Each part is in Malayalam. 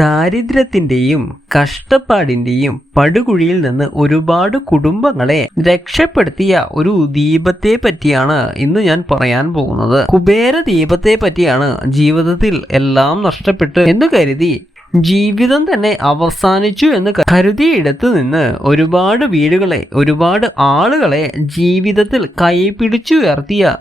ദാരിദ്ര്യത്തിന്റെയും കഷ്ടപ്പാടിന്റെയും പടുകുഴിയിൽ നിന്ന് ഒരുപാട് കുടുംബങ്ങളെ രക്ഷപ്പെടുത്തിയ ഒരു ദീപത്തെ പറ്റിയാണ് ഇന്ന് ഞാൻ പറയാൻ പോകുന്നത്. കുബേര ദീപത്തെ പറ്റിയാണ് ജീവിതത്തിൽ എല്ലാം നഷ്ടപ്പെട്ട് എന്ന് കരുതി ജീവിതം തന്നെ അവസാനിച്ചു എന്ന് കരുതിയിടത്ത് നിന്ന് ഒരുപാട് വീടുകളെ ഒരുപാട് ആളുകളെ ജീവിതത്തിൽ കൈപിടിച്ചു ഉയർത്തിയ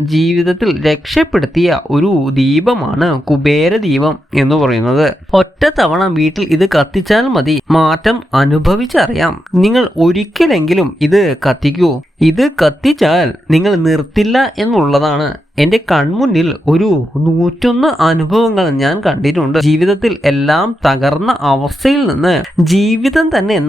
ജീവിതത്തിൽ രക്ഷപ്പെടുത്തിയ ഒരു ദീപമാണ് കുബേര ദീപം എന്ന് പറയുന്നത്. ഒറ്റ തവണ വീട്ടിൽ ഇത് കത്തിച്ചാൽ മതി. മാറ്റം അനുഭവിച്ചറിയാം. നിങ്ങൾ ഒരിക്കലെങ്കിലും ഇത് കത്തിക്കൂ. ഇത് കത്തിച്ചാൽ നിങ്ങൾ നിർത്തില്ല എന്നുള്ളതാണ്. എന്റെ കൺമുന്നിൽ ഒരു നൂറ്റൊന്ന് അനുഭവങ്ങൾ ഞാൻ കണ്ടിട്ടുണ്ട്. ജീവിതത്തിൽ എല്ലാം തകർന്ന അവസ്ഥയിൽ നിന്ന് ജീവിതം തന്നെ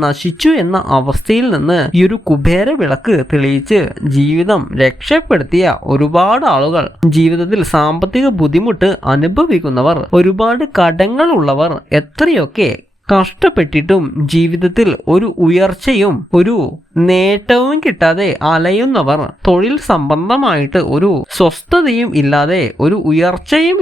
നശിച്ചു എന്ന അവസ്ഥയിൽ നിന്ന് ഈ ഒരു കുബേര വിളക്ക് തെളിയിച്ച് ജീവിതം രക്ഷപ്പെടുത്തിയ ഒരുപാട് ആളുകൾ ജീവിതത്തിൽ സാമ്പത്തിക ബുദ്ധിമുട്ട് അനുഭവിക്കുന്നവർ ഒരുപാട് കടങ്ങളുള്ളവർ എത്രയൊക്കെ കഷ്ടപ്പെട്ടിട്ടും ജീവിതത്തിൽ ഒരു ഉയർച്ചയും ഒരു നേട്ടവും കിട്ടാതെ അലയുന്നവർ തൊഴിൽ സംബന്ധമായിട്ട് ഒരു സ്വസ്ഥതയും ഇല്ലാതെ ഒരു ഉയർച്ചയും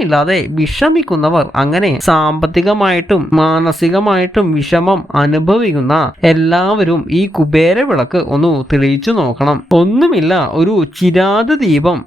ഇല്ലാതെ വിഷമിക്കുന്നവർ അങ്ങനെ സാമ്പത്തികമായിട്ടും മാനസികമായിട്ടും വിഷമം അനുഭവിക്കുന്ന എല്ലാവരും ഈ കുബേര വിളക്ക് ഒന്ന് തെളിയിച്ചു നോക്കണം. ഒന്നുമില്ല ഒരു ചിരാത ദീപം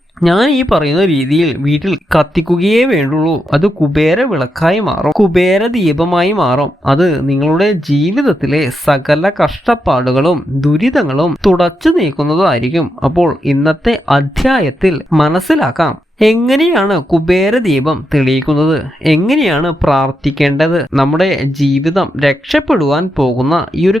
ഞാൻ ഈ പറയുന്ന രീതിയിൽ വീട്ടിൽ കത്തിക്കുകയേ വേണ്ടുള്ളൂ. അത് കുബേര വിളക്കായി മാറും. കുബേര ദീപമായി മാറും. അത് നിങ്ങളുടെ ജീവിതത്തിലെ സകല കഷ്ടപ്പാടുകളും ദുരിതങ്ങളും തുടച്ചു നീക്കുന്നതായിരിക്കും. അപ്പോൾ ഇന്നത്തെ അധ്യായത്തിൽ മനസ്സിലാക്കാം. എങ്ങനെയാണ് കുബേര ദീപം തെളിയിക്കുന്നത്? എങ്ങനെയാണ് പ്രാർത്ഥിക്കേണ്ടത്? നമ്മുടെ ജീവിതം രക്ഷപ്പെടുവാൻ പോകുന്ന ഈ ഒരു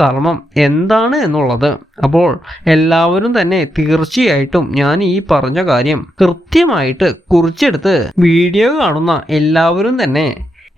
കർമ്മം എന്താണ് എന്നുള്ളത്? അപ്പോൾ എല്ലാവരും തന്നെ തീർച്ചയായിട്ടും ഞാൻ ഈ പറഞ്ഞ കാര്യം കൃത്യമായിട്ട് കുറിച്ചെടുത്ത് വീഡിയോ കാണുന്ന എല്ലാവരും തന്നെ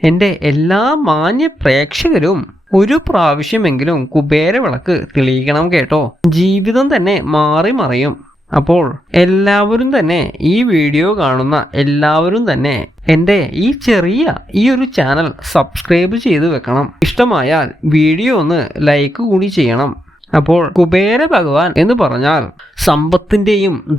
എന്റെ എല്ലാ മാന്യ പ്രേക്ഷകരും ഒരു പ്രാവശ്യമെങ്കിലും കുബേര വിളക്ക് തെളിയിക്കണം കേട്ടോ. ജീവിതം തന്നെ മാറി മറിയും. അപ്പോൾ എല്ലാവരും തന്നെ ഈ വീഡിയോ കാണുന്ന എല്ലാവരും തന്നെ എന്റെ ഈ ചെറിയ ഈ ഒരു ചാനൽ സബ്സ്ക്രൈബ് ചെയ്ത് വെക്കണം. ഇഷ്ടമായാൽ വീഡിയോ ഒന്ന് ലൈക്ക് കൂടി ചെയ്യണം. അപ്പോൾ കുബേര ഭഗവാൻ എന്ന് പറഞ്ഞാൽ സമ്പത്തിന്റെയും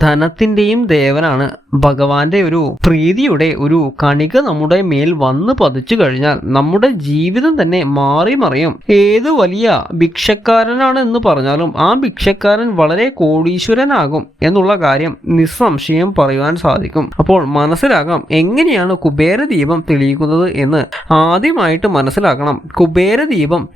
ധനത്തിന്റെയും ദേവനാണ്. ഭഗവാന്റെ ഒരു പ്രീതിയുടെ ഒരു കണിക നമ്മുടെ മേൽ വന്ന് പതിച്ചു കഴിഞ്ഞാൽ നമ്മുടെ ജീവിതം തന്നെ മാറി മറിയും. ഏത് വലിയ ഭിക്ഷക്കാരനാണ് എന്ന് പറഞ്ഞാലും ആ ഭിക്ഷക്കാരൻ വളരെ കോടീശ്വരനാകും എന്നുള്ള കാര്യം നിസ്സംശയം പറയുവാൻ സാധിക്കും. അപ്പോൾ മനസ്സിലാകാം എങ്ങനെയാണ് കുബേര ദീപം തെളിയിക്കുന്നത് എന്ന്. ആദ്യമായിട്ട് മനസ്സിലാക്കണം കുബേര ദീപം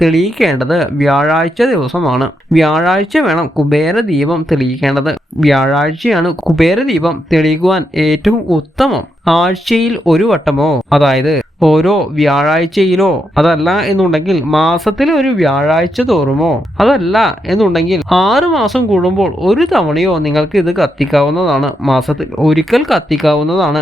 തെളിയിക്കേണ്ടത് വ്യാഴാഴ്ച ദിവസമാണ്. വ്യാഴാഴ്ച വേണം കുബേരദീപം തെളിയിക്കേണ്ടത്. വ്യാഴാഴ്ചയാണ് കുബേരദീപം തെളിയിക്കുവാൻ ഏറ്റവും ഉത്തമം ആഴ്ചയിൽ ഒരു വട്ടമോ? അതായത് ഓരോ വ്യാഴാഴ്ചയിലോ? അതല്ല എന്നുണ്ടെങ്കിൽ മാസത്തിൽ ഒരു വ്യാഴാഴ്ച തോറുമോ? അതല്ല എന്നുണ്ടെങ്കിൽ ആറ് മാസം കൂടുമ്പോൾ ഒരു തവണയോ നിങ്ങൾക്ക് ഇത് കത്തിക്കാവുന്നതാണ്. മാസത്തിൽ ഒരിക്കൽ കത്തിക്കാവുന്നതാണ്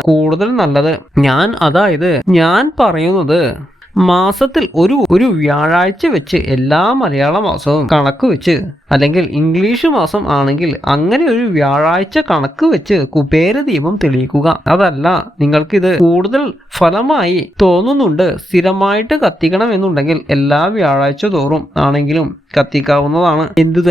കൂടുതൽ നല്ലത്. ഞാൻ അതായത് ഞാൻ പറയുന്നത് മാസത്തിൽ ഒരു ഒരു വ്യാഴാഴ്ച വെച്ച് എല്ലാ മലയാള മാസവും കണക്ക് വെച്ച് അല്ലെങ്കിൽ ഇംഗ്ലീഷ് മാസം ആണെങ്കിൽ അങ്ങനെ ഒരു വ്യാഴാഴ്ച കണക്ക് വെച്ച് കുബേര ദീപം തെളിയിക്കുക. അതല്ല നിങ്ങൾക്കിത് കൂടുതൽ ഫലമായി തോന്നുന്നുണ്ട് സ്ഥിരമായിട്ട് കത്തിക്കണം എന്നുണ്ടെങ്കിൽ എല്ലാ വ്യാഴാഴ്ച തോറും ആണെങ്കിലും കത്തിക്കാവുന്നതാണ്. എന്തു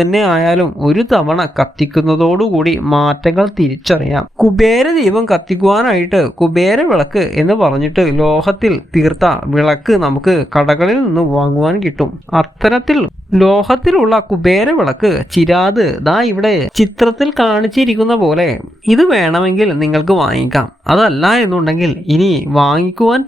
തന്നെ ആയാലും ഒരു തവണ കത്തിക്കുന്നതോടുകൂടി മാറ്റങ്ങൾ തിരിച്ചറിയാം. കുബേര ദീപം കത്തിക്കുവാനായിട്ട് കുബേര വിളക്ക് എന്ന് പറഞ്ഞിട്ട് ലോഹത്തിൽ തീർത്ത വിളക്ക് നമുക്ക് കടകളിൽ നിന്ന് വാങ്ങുവാൻ കിട്ടും. അത്തരത്തിൽ ലോഹത്തിലുള്ള കുബേര വിളക്ക് ചിരാത് ദാ ഇവിടെ ചിത്രത്തിൽ കാണിച്ചിരിക്കുന്ന പോലെ ഇത് വേണമെങ്കിൽ നിങ്ങൾക്ക് വാങ്ങിക്കാം. അതല്ല എന്നുണ്ടെങ്കിൽ ഇനി വാങ്ങിക്കുവാൻ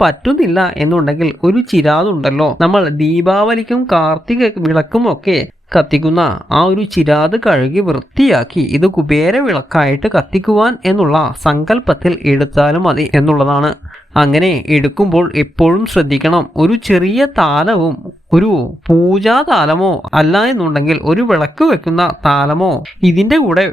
പറ്റുന്നില്ല എന്നുണ്ടെങ്കിൽ ഒരു ചിരാതുണ്ടല്ലോ. നമ്മൾ ദീപാവലിക്കും കാർത്തിക വിളക്കും ഒക്കെ കത്തിക്കുന്ന ആ ഒരു ചിരാത് കഴുകി വൃത്തിയാക്കി ഇത് കുബേര വിളക്കായിട്ട് കത്തിക്കുവാൻ എന്നുള്ള സങ്കല്പത്തിൽ എടുത്താലും മതി എന്നുള്ളതാണ്. അങ്ങനെ എടുക്കുമ്പോൾ എപ്പോഴും ശ്രദ്ധിക്കണം. ഒരു ചെറിയ താലവും ഒരു പൂജാ താലമോ അല്ല എന്നുണ്ടെങ്കിൽ ഒരു വിളക്ക് വെക്കുന്ന താലമോ ഇതിന്റെ കൂടെ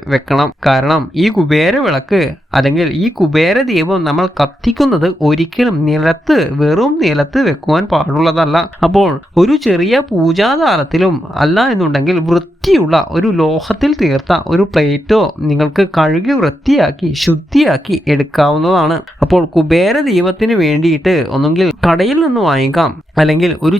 വെക്കണം. കാരണം ഈ കുബേര വിളക്ക് അല്ലെങ്കിൽ ഈ കുബേര ദീപം നമ്മൾ കത്തിക്കുന്നത് ഒരിക്കലും നിലത്ത് വെറും നിലത്ത് വെക്കുവാൻ പാടുള്ളതല്ല. അപ്പോൾ ഒരു ചെറിയ പൂജാതാലത്തിലും അല്ല എന്നുണ്ടെങ്കിൽ വൃത്തിയുള്ള ഒരു ലോഹത്തിൽ തീർത്ത ഒരു പ്ലേറ്റോ നിങ്ങൾക്ക് കഴുകി വൃത്തിയാക്കി ശുദ്ധിയാക്കി എടുക്കാവുന്നതാണ്. അപ്പോൾ കുബേര ദീപത്തിന് വേണ്ടിയിട്ട് ഒന്നുകിൽ കടയിൽ നിന്ന് വാങ്ങിക്കാം അല്ലെങ്കിൽ ഒരു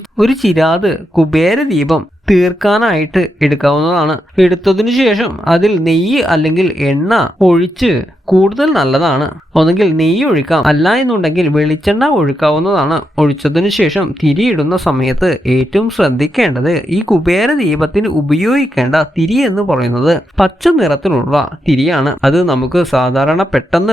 ഒരു ചിരാത് കുബേര ദീപം തീർക്കാനായിട്ട് എടുക്കാവുന്നതാണ്. എടുത്തതിനു ശേഷം അതിൽ നെയ്യ് അല്ലെങ്കിൽ എണ്ണ ഒഴിച്ച് കൂടുതൽ നല്ലതാണ്. ഒന്നുകിൽ നെയ്യ് ഒഴിക്കാം. അല്ല എന്നുണ്ടെങ്കിൽ വെളിച്ചെണ്ണ ഒഴിക്കാവുന്നതാണ്. ഒഴിച്ചതിനു ശേഷം തിരിയിടുന്ന സമയത്ത് ഏറ്റവും ശ്രദ്ധിക്കേണ്ടത് ഈ കുബേര ദീപത്തിന് ഉപയോഗിക്കേണ്ട തിരി എന്ന് പറയുന്നത് പച്ച നിറത്തിലുള്ള തിരിയാണ്. അത് നമുക്ക് സാധാരണ പെട്ടെന്ന്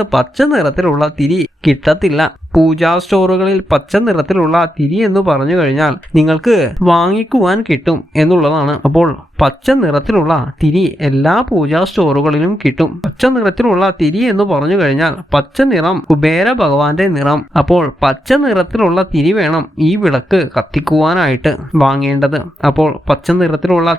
പച്ച നിറത്തിലുള്ള തിരി കിട്ടത്തില്ല. പൂജാ സ്റ്റോറുകളിൽ പച്ച നിറത്തിലുള്ള തിരി എന്ന് പറഞ്ഞു കഴിഞ്ഞാൽ നിങ്ങൾക്ക് വാങ്ങിക്കുവാൻ കിട്ടും എന്നുള്ളതാണ്. അപ്പോൾ പച്ച നിറത്തിലുള്ള തിരി എല്ലാ പൂജാ സ്റ്റോറുകളിലും കിട്ടും. പച്ച നിറത്തിലുള്ള തിരി എന്ന് പറഞ്ഞു കഴിഞ്ഞാൽ പച്ച നിറം കുബേര ഭഗവാന്റെ നിറം. അപ്പോൾ പച്ച നിറത്തിലുള്ള തിരി വേണം ഈ വിളക്ക് കത്തിക്കുവാനായിട്ട് വാങ്ങേണ്ടത്. അപ്പോൾ പച്ച നിറത്തിലുള്ള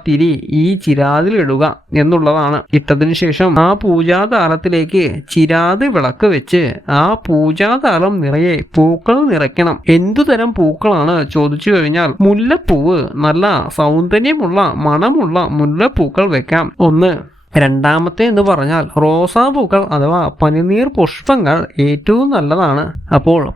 തിരി ഈ ചിരാതിൽ ഇടുക എന്നുള്ളതാണ്. ഇട്ടതിനു ശേഷം ആ പൂജാതാലത്തിലേക്ക് ചിരാത് വിളക്ക് വെച്ച് ആ പൂജാതാലം നിറയെ പൂക്കൾ നിറയ്ക്കണം. എന്തുതരം പൂക്കളാണ് ചോദിച്ചു കഴിഞ്ഞാൽ മുല്ലപ്പൂവ് നല്ല സൗന്ദര്യമുള്ള മണമുള്ള മുല്ലപ്പൂക്കൾ വെക്കാം. ഒന്ന് രണ്ടാമത്തെ എന്ന് പറഞ്ഞാൽ റോസാപ്പൂക്കൾ അഥവാ പനിനീർ പുഷ്പങ്ങൾ ഏറ്റവും നല്ലതാണ്. അപ്പോൾ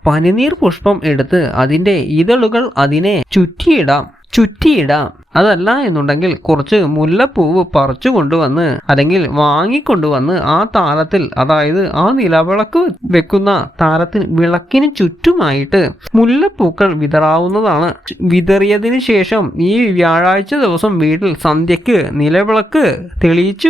പനിനീർ പുഷ്പം എടുത്ത് അതിന്റെ ഇതളുകൾ അതിനെ ചുറ്റിയിടാം. ചുറ്റിയിടാം. അതല്ല എന്നുണ്ടെങ്കിൽ കുറച്ച് മുല്ലപ്പൂവ് പറിച്ചു കൊണ്ടുവന്ന് അല്ലെങ്കിൽ വാങ്ങിക്കൊണ്ടുവന്ന് ആ താരത്തിൽ അതായത് ആ നിലവിളക്ക് വെക്കുന്ന താരത്തിന് വിളക്കിന് ചുറ്റുമായിട്ട് മുല്ലപ്പൂക്കൾ വിതറാവുന്നതാണ്. വിതറിയതിന് ശേഷം ഈ വ്യാഴാഴ്ച ദിവസം വീട്ടിൽ സന്ധ്യയ്ക്ക് നിലവിളക്ക് തെളിയിച്ചു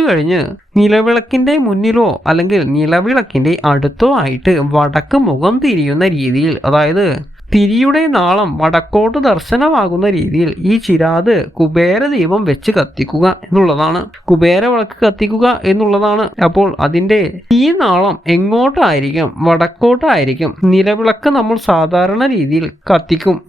കഴിഞ്ഞ് നിലവിളക്കിന്റെ മുന്നിലോ അല്ലെങ്കിൽ നിലവിളക്കിന്റെ അടുത്തോ ആയിട്ട് വടക്ക് മുഖം തിരിയുന്ന രീതിയിൽ അതായത് തിരിയുടെ നാളം വടക്കോട്ട് ദർശനമാകുന്ന രീതിയിൽ ഈ ചിരാത് കുബേര ദീപം വെച്ച് കത്തിക്കുക എന്നുള്ളതാണ്. കുബേര വിളക്ക് കത്തിക്കുക എന്നുള്ളതാണ്. അപ്പോൾ അതിന്റെ ഈ നാളം എങ്ങോട്ടായിരിക്കും? വടക്കോട്ടായിരിക്കും. നിലവിളക്ക് നമ്മൾ സാധാരണ രീതിയിൽ കത്തിക്കും.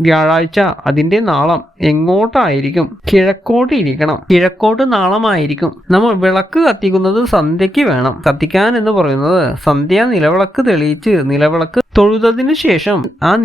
വ്യാഴാഴ്ച അതിന്റെ നാളം എങ്ങോട്ടായിരിക്കും? കിഴക്കോട്ട് ഇരിക്കണം. കിഴക്കോട്ട് നാളമായിരിക്കും. നമ്മൾ വിളക്ക് കത്തിക്കുന്നത് സന്ധ്യയ്ക്ക് വേണം. കത്തിക്കാൻ എന്ന് പറയുന്നത് സന്ധ്യ നിലവിളക്ക് തെളിയിച്ച് നിലവിളക്ക് തൊഴുതതിനു ശേഷം ആ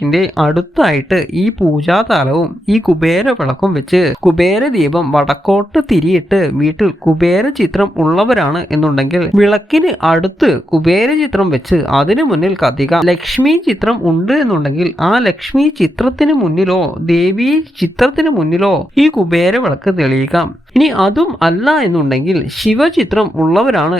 നിലവിളക്കിന്റെ അടുത്തായിട്ട് ഈ പൂജാതാലവും ഈ കുബേര വിളക്കും വെച്ച് കുബേര ദീപം വടക്കോട്ട് തിരിയിട്ട് വീട്ടിൽ കുബേര ചിത്രം ഉള്ളവരാണ് എന്നുണ്ടെങ്കിൽ വിളക്കിന് അടുത്ത് കുബേര ചിത്രം വെച്ച് അതിനു മുന്നിൽ കഥിക ലക്ഷ്മി ചിത്രം ഉണ്ട് എന്നുണ്ടെങ്കിൽ ആ ലക്ഷ്മി ചിത്രത്തിന് മുന്നിലോ ദേവി ചിത്രത്തിന് മുന്നിലോ ഈ കുബേര വിളക്ക് തെളിയിക്കാം. ഇനി അതും അല്ല എന്നുണ്ടെങ്കിൽ ശിവചിത്രം ഉള്ളവരാണ്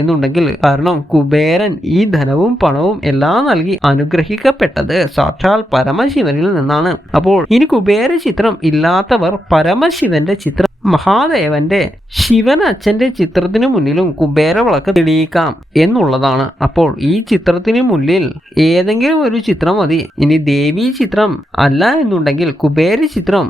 എന്നുണ്ടെങ്കിൽ കാരണം കുബേരൻ ഈ ധനവും പണവും എല്ലാം നൽകി അനുഗ്രഹിക്കപ്പെട്ടത് സാക്ഷാൽ പരമശിവനിൽ നിന്നാണ്. അപ്പോൾ ഇനി കുബേര ചിത്രം ഇല്ലാത്തവർ പരമശിവന്റെ ചിത്രം മഹാദേവന്റെ ശിവൻ അച്ഛന്റെ ചിത്രത്തിന് മുന്നിലും കുബേര വിളക്ക് തെളിയിക്കാം എന്നുള്ളതാണ്. അപ്പോൾ ഈ ചിത്രത്തിന് മുന്നിൽ ഏതെങ്കിലും ഒരു ചിത്രം മതി. ഇനി ദേവി ചിത്രം അല്ല എന്നുണ്ടെങ്കിൽ കുബേര ചിത്രം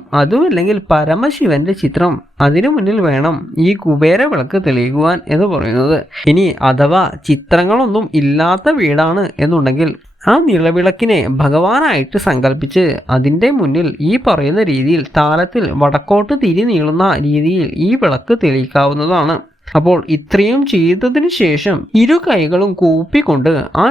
അതുമല്ലെങ്കിൽ പരമശിവന്റെ ചിത്രം അതിനു മുന്നിൽ വേണം ഈ കുബേര വിളക്ക് തെളിയിക്കുവാൻ എന്ന് പറയുന്നത്. ഇനി അഥവാ ചിത്രങ്ങളൊന്നും ഇല്ലാത്ത വീടാണ് എന്നുണ്ടെങ്കിൽ ആ നിലവിളക്കിനെ ഭഗവാനായിട്ട് സങ്കല്പിച്ച് അതിന്റെ മുന്നിൽ ഈ പറയുന്ന രീതിയിൽ താലത്തിൽ വടക്കോട്ട് തിരി നീളുന്ന രീതിയിൽ ഈ വിളക്ക് തെളിയിക്കാവുന്നതാണ്. അപ്പോൾ ഇത്രയും ചെയ്തതിനു ശേഷം ഇരു കൈകളും കൂപ്പിക്കൊണ്ട് ആ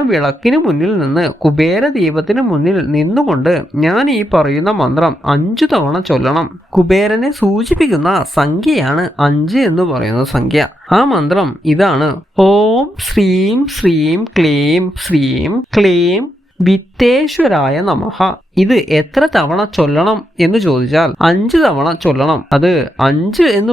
വിളക്കിന് മുന്നിൽ നിന്ന് കുബേര ദീപത്തിന് മുന്നിൽ നിന്നുകൊണ്ട് ഞാൻ ഈ പറയുന്ന മന്ത്രം അഞ്ചു തവണ ചൊല്ലണം. കുബേരനെ സൂചിപ്പിക്കുന്ന സംഖ്യയാണ് അഞ്ച് എന്ന് പറയുന്ന സംഖ്യ. ആ മന്ത്രം ഇതാണ്. ഓം ശ്രീം ശ്രീം ക്ലീം ശ്രീം ക്ലീം വിത്തേശ്വരായ നമഹ ഇത് എത്ര തവണ ചൊല്ലണം എന്ന് ചോദിച്ചാൽ അഞ്ച് തവണ ചൊല്ലണം. അത് അഞ്ച് എന്ന്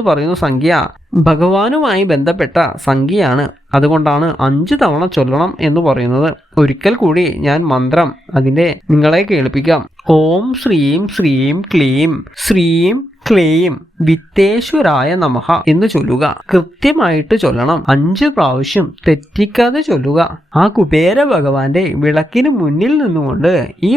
പറയുന്ന സംഖ്യ ഭഗവാനുമായി ബന്ധപ്പെട്ട സംഖ്യയാണ്. അതുകൊണ്ടാണ് അഞ്ച് തവണ ചൊല്ലണം എന്ന് പറയുന്നത്. ഒരിക്കൽ കൂടി ഞാൻ മന്ത്രം അതിന്റെ നിങ്ങളെ കേൾപ്പിക്കാം. ഓം ശ്രീം ശ്രീം ക്ലീം ശ്രീം ക്ലെയിം വിത്തേശ്വരായ നമഹ എന്ന് ചൊല്ലുക. കൃത്യമായിട്ട് ചൊല്ലണം. അഞ്ച് പ്രാവശ്യം തെറ്റിക്കാതെ ചൊല്ലുക. ആ കുബേര ഭഗവാന്റെ വിളക്കിന് മുന്നിൽ നിന്നുകൊണ്ട് ഈ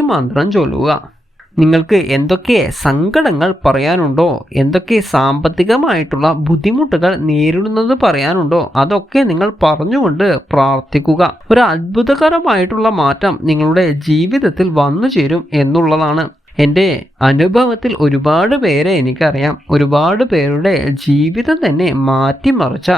മന്ത്രം ചൊല്ലുക. നിങ്ങൾക്ക് എന്തൊക്കെ സങ്കടങ്ങൾ പറയാനുണ്ടോ? എന്തൊക്കെ സാമ്പത്തികമായിട്ടുള്ള ബുദ്ധിമുട്ടുകൾ നേരിടുന്നത് പറയാനുണ്ടോ? അതൊക്കെ നിങ്ങൾ പറഞ്ഞുകൊണ്ട് പ്രാർത്ഥിക്കുക. ഒരു അത്ഭുതകരമായിട്ടുള്ള മാറ്റം നിങ്ങളുടെ ജീവിതത്തിൽ വന്നു ചേരും എന്നുള്ളതാണ്. എന്റെ അനുഭവത്തിൽ ഒരുപാട് പേരെ എനിക്കറിയാം. ഒരുപാട് പേരുടെ ജീവിതം തന്നെ മാറ്റിമറിച്ച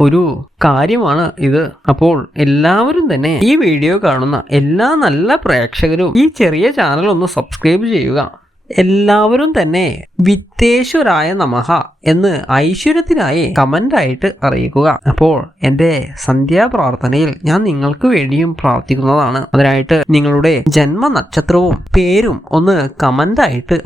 ഒരു കാര്യമാണ് ഇത്. അപ്പോൾ എല്ലാവരും തന്നെ ഈ വീഡിയോ കാണുന്ന എല്ലാ നല്ല പ്രേക്ഷകരും ഈ ചെറിയ ചാനൽ ഒന്ന് സബ്സ്ക്രൈബ് ചെയ്യുക. എല്ലാവരും തന്നെ വിത്തേശ്വരായ നമഹ എന്ന് ഐശ്വര്യത്തിനായി കമന്റായിട്ട് അറിയിക്കുക. അപ്പോൾ എന്റെ സന്ധ്യാപ്രാർത്ഥനയിൽ ഞാൻ നിങ്ങൾക്ക് വേണ്ടിയും പ്രാർത്ഥിക്കുന്നതാണ്. അതിനായിട്ട് നിങ്ങളുടെ ജന്മ നക്ഷത്രവും പേരും ഒന്ന് കമന്റായിട്ട്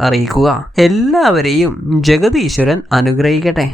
അറിയിക്കുക. എല്ലാവരെയും ജഗതീശ്വരൻ അനുഗ്രഹിക്കട്ടെ.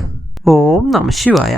ഓം നമ ശിവായ.